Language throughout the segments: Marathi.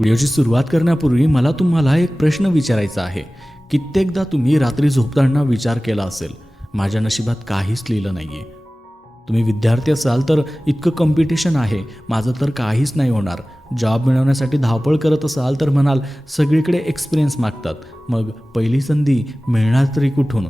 व्हिडिओची सुरुवात करण्यापूर्वी मला तुम्हाला एक प्रश्न विचारायचा आहे. कित्येकदा तुम्ही रात्री झोपताना विचार केला असेल माझ्या नशिबात काहीच लिहिलं नाहीये. तुम्ही विद्यार्थी असाल तर इतकं कॉम्पिटिशन आहे माझं तर काहीच नाही होणार. जॉब मिळवण्यासाठी धावपळ करत असाल तर म्हणाल सगळीकडे एक्सपिरियन्स मागतात. मग पहिली संधी मिळणार तरी कुठून?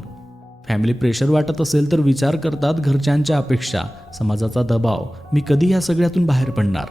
फॅमिली प्रेशर वाटत असेल तर विचार करतात घरच्यांच्या अपेक्षा. समाजाचा दबाव. मी कधी या सगळ्यातून बाहेर पडणार?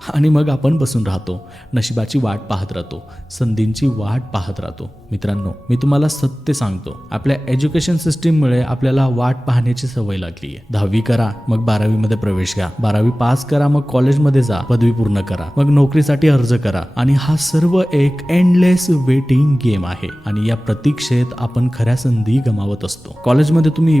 आणि मग आपण बसून राहतो नशिबाची वाट पाहत राहतो संधींची वाट पाहत राहतो. मित्रांनो मी तुम्हाला सत्य सांगतो आपल्या एज्युकेशन सिस्टीममुळे आपल्याला वाट पाहण्याची सवय लागली आहे दहावी करा मग बारावीमध्ये प्रवेश घ्या. बारावी पास करा मग कॉलेजमध्ये जा. पदवी पूर्ण करा. मग नोकरीसाठी अर्ज करा. आणि हा सर्व एक एंडलेस वेटिंग गेम आहे. आणि या प्रतीक्षेत आपण खऱ्या संधी गमावत असतो. कॉलेजमध्ये तुम्ही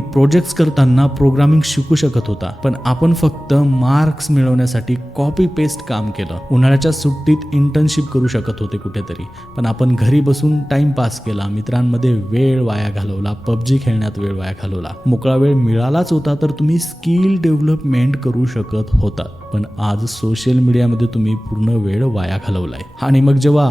प्रोजेक्ट्स करताना प्रोग्रामिंग शिकू शकत होता पण आपण फक्त मार्क्स मिळवण्यासाठी कॉपी पेस्ट काम केलं. उन्हाळ्याच्या सुट्टीत इंटर्नशिप करू शकत होते कुठेतरी. पण आपण घरी बसून टाइमपास केला. मित्रांमध्ये वेळ वाया घालवला. पबजी खेळण्यात वेळ वाया घालवला. मोकळा वेळ मिळालाच होता तर तुम्ही स्किल डेव्हलपमेंट करू शकत होता पण आज सोशल मीडियामध्ये तुम्ही पूर्ण वेळ वाया घालवलाय. आणि मग जेव्हा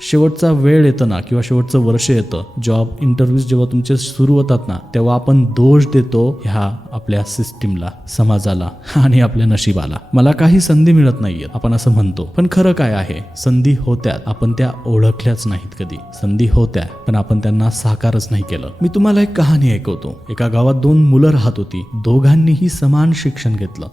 शेवटचा वेळ येतो ना किंवा शेवटचं वर्ष येतं जॉब इंटरव्ह्यूज जेव्हा तुमचे सुरू होतात ना तेव्हा आपण दोष देतो ह्या आपल्या सिस्टीमला समाजाला आणि आपल्या नशिबाला. मला काही संधी मिळत नाहीये आपण असं म्हणतो. पण खरं काय आहे संधी होत्या आपण त्या ओळखल्याच नाहीत कधी. संधी होत्या पण आपण त्यांना साकारच नाही केलं. मी तुम्हाला एक कहाणी ऐकवतो. एका गावात दोन मुलं राहत होती. दोघांनीही समान शिक्षण घेतलं.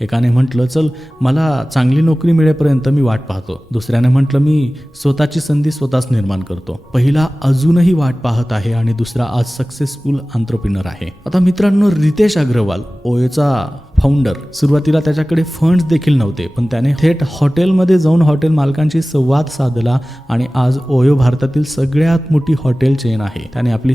एकाने म्हटलं चल मला चांगली नोकरी मिळेपर्यंत मी वाट पाहतो. दुसऱ्याने म्हटलं मी स्वतःची संधी स्वतःच निर्माण करतो. पहिला अजूनही वाट पाहत आहे आणि दुसरा आज सक्सेसफुल आंतरप्रिनर आहे. आता मित्रांनो रितेश अग्रवाल ओयोचा फाउंडर सुरुवातीला त्याच्याकडे फंड्स देखील नव्हते पण त्याने थेट हॉटेलमध्ये जाऊन हॉटेल मालकांशी संवाद साधला आणि आज ओयो भारतातील सगळ्यात मोठी हॉटेल चेन आहे. त्याने आपली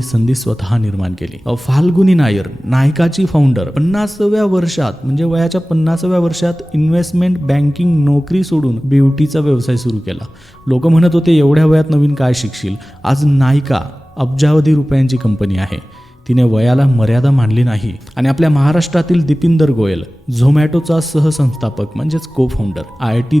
संधी स्वतः निर्माण केली. फाल्गुनी नायर नायकाची फाउंडर पन्नासाव्या वर्षात म्हणजे वयाच्या पन्नासाव्या वर्षात इन्व्हेस्टमेंट बँकिंग नोकरी सोडून ब्युटीचा व्यवसाय सुरू केला. लोक म्हणत होते एवढ्या वयात नवीन काय शिकशील? आज नायका अब्जावधी रुपयांची कंपनी आहे. तिने वयाला मर्यादा मानली नाही. आणि आपल्या महाराष्ट्रातील दिपिंदर गोयल झोमॅटोचा सहसंस्थापक म्हणजेच co founder I I T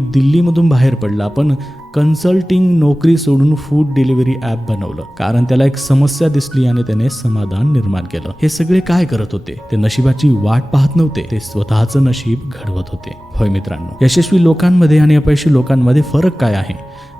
दिल्लीमधून बाहेर पडला पण कन्सल्टिंग नोकरी सोडून फूड डिलिव्हरी ॲप बनवलं. कारण त्याला एक समस्या दिसली आणि त्याने समाधान निर्माण केलं. हे सगळे काय करत होते? ते नशिबाची वाट पाहत नव्हते. ते स्वतःचं नशीब घडवत होते. होय मित्रांनो यशस्वी लोकांमध्ये आणि अपयशी लोकांमध्ये फरक काय आहे?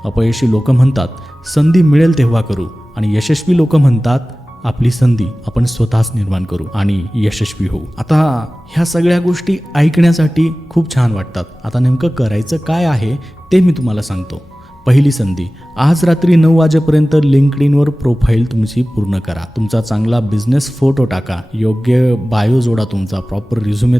अपयशी लोक म्हणतात संधी मिळेल तेव्हा करू. आणि यशस्वी लोक म्हणतात आपली संधी आपण स्वतःच निर्माण करू आणि यशस्वी होऊ. आता ह्या सगळ्या गोष्टी ऐकण्यासाठी खूप छान वाटतात. आता नेमकं करायचं काय आहे ते मी तुम्हाला सांगतो. पहिली संधी आज रात्री नऊ वाजेपर्यंत लिंकडिनवर प्रोफाईल तुमची पूर्ण करा. तुमचा चांगला बिझनेस फोटो टाका. योग्य बायो जोडा तुमचा. प्रॉपर रिझ्युमे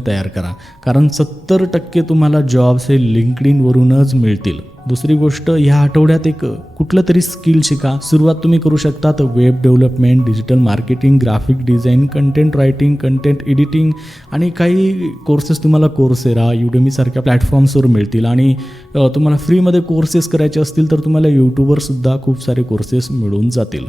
तयार करा. कारण सत्तर टक्के तुम्हाला जॉब्स हे लिंकडिनवरूनच मिळतील. दुसरी गोष्ट ह्या आठवड्यात एक कुठलं तरी स्किल शिका. सुरुवात तुम्ही करू शकता तर web development digital marketing graphic design content writing content editing आणि काही कोर्सेस तुम्हाला कोर्सेरा युडेमीसारख्या प्लॅटफॉर्म्सवर मिळतील. आणि तुम्हाला फ्रीमध्ये कोर्सेस करायचे असतील तर तुम्हाला यूट्यूबवर सुद्धा खूप सारे कोर्सेस मिळून जातील.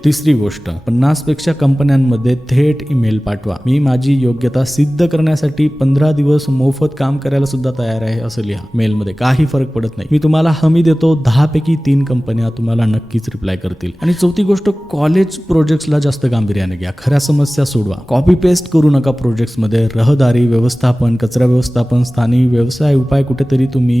तिसरी गोष्ट पन्नासपेक्षा कंपन्यांमध्ये थेट ईमेल पाठवा. मी माझी योग्यता सिद्ध करण्यासाठी पंधरा दिवस मोफत काम करायला सुद्धा तयार आहे असं लिहा. मेलमध्ये काही फरक पडत नाही. मी तुम्हाला हमी देतो दहा पैकी तीन कंपन्या तुम्हाला नक्कीच रिप्लाय करतील. आणि चौथी गोष्ट कॉलेज प्रोजेक्ट्सला जास्त गांभीर्याने घ्या. खऱ्या समस्या सोडवा. कॉपी पेस्ट करू नका प्रोजेक्ट्समध्ये रहदारी व्यवस्थापन कचरा व्यवस्थापन स्थानिक व्यवसाय उपाय कुठेतरी तुम्ही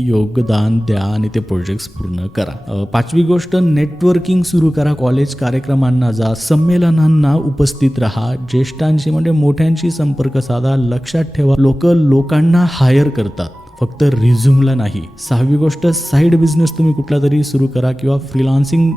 योगदान द्या आणि ते प्रोजेक्ट्स पूर्ण करा. पाचवी गोष्ट नेटवर्किंग सुरू करा. कॉलेज कार्यक्रमांना जा. संमेलनांना उपस्थित राहा. ज्येष्ठांशी म्हणजे मोठ्यांशी संपर्क साधा. लक्षात ठेवा. लोक लोकांना हायर करतात. फक्त रिझ्युमला नाही. सहावी गोष्ट साईड बिझनेस तुम्ही कुठला तरी सुरू करा किंवा फ्रीलान्सिंग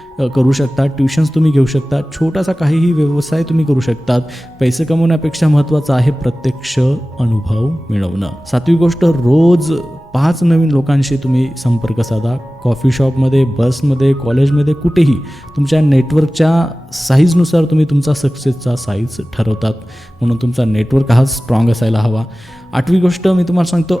करू शकता ट्युशन्स तुम्ही घेऊ शकता छोटासा काहीही व्यवसाय तुम्ही करू शकतात. पैसे कमवण्यापेक्षा महत्त्वाचं आहे प्रत्यक्ष अनुभव मिळवणं. सातवी गोष्ट रोज पाच नवीन लोकांशी तुम्ही संपर्क साधा. कॉफी शॉपमध्ये बसमध्ये कॉलेजमध्ये कुठेही तुमच्या नेटवर्कच्या साईजनुसार तुम्ही तुमचा सक्सेसचा साईज ठरवतात. म्हणून तुमचा नेटवर्क हा स्ट्रॉंग असायला हवा. आठवी गोष्ट मी तुम्हाला सांगतो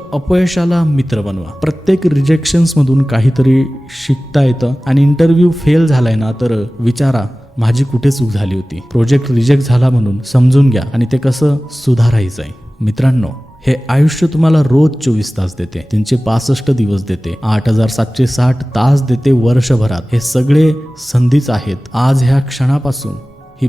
अपयशाला मित्र बनवा. प्रत्येक रिजेक्शन्समधून काहीतरी शिकता येतं आणि इंटरव्ह्यू फेल झालाय ना तर विचारा माझी कुठे चूक झाली होती? प्रोजेक्ट रिजेक्ट झाला म्हणून समजून घ्या आणि ते कसं सुधारायचं आहे मित्रांनो हे आयुष्य तुम्हाला रोज चोवीस तास देते तीनशे पासष्ट दिवस देते आठ हजार सातशे साठ तास देते वर्षभरात. हे सगळे संधीच आहेत. आज ह्या क्षणापासून ही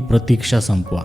प्रतीक्षा संपवा.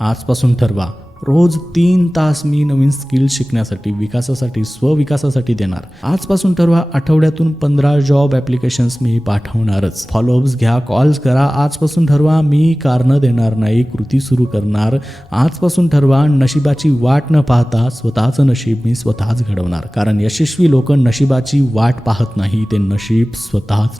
आजपासून ठरवा. रोज तीन तास मी नवीन स्किल शिकण्यासाठी विकासासाठी स्वविकासासाठी देणार. आजपासून ठरवा आठवड्यातून पंधरा जॉब ॲप्लिकेशन्स मी पाठवणारच. फॉलोअप्स घ्या कॉल्स करा. आजपासून ठरवा मी कारणं देणार नाही कृती सुरू करणार. आजपासून ठरवा नशिबाची वाट न पाहता स्वतःचं नशीब मी स्वतःच घडवणार. कारण यशस्वी लोक नशिबाची वाट पाहत नाही ते नशीब स्वतःच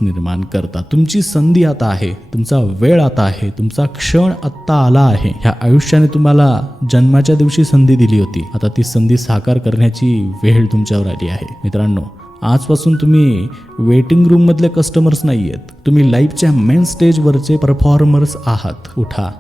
निर्माण करतात. तुमची संधी आता आहे तुमचा वेळ आता आहे तुमचा क्षण आत्ता आला आहे. ह्या आयुष्याने तुम्हाला जन्म जन्माच्या दिवशी संधी दिली होती. आता ती संधी साकार करण्याची वेळ तुमच्यावर आली आहे. मित्रांनो आजपासून तुम्ही वेटिंग रूममधले कस्टमर्स नाही आहेत तुम्ही लाईफच्या मेन स्टेजवरचे परफॉर्मर्स आहात. उठा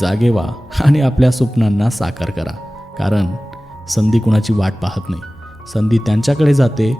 जागे व्हा आणि आपल्या स्वप्नांना साकार करा. कारण संधी कुणाची वाट पाहत नाही. संधी त्यांच्याकडे जाते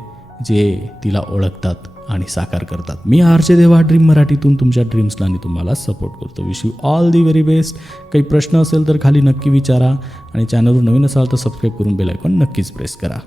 जे तिला ओळखतात. आणि साकार करतात. मी आरचे देवा ड्रीम मराठीतून तुमच्या ड्रीम्सला आणि तुम्हाला सपोर्ट करतो. Wish you all the very best काही प्रश्न असेल तर खाली नक्की विचारा आणि चॅनलवर नवीन असाल तर सबस्क्राईब करून बेल आयकॉन नक्कीच प्रेस करा.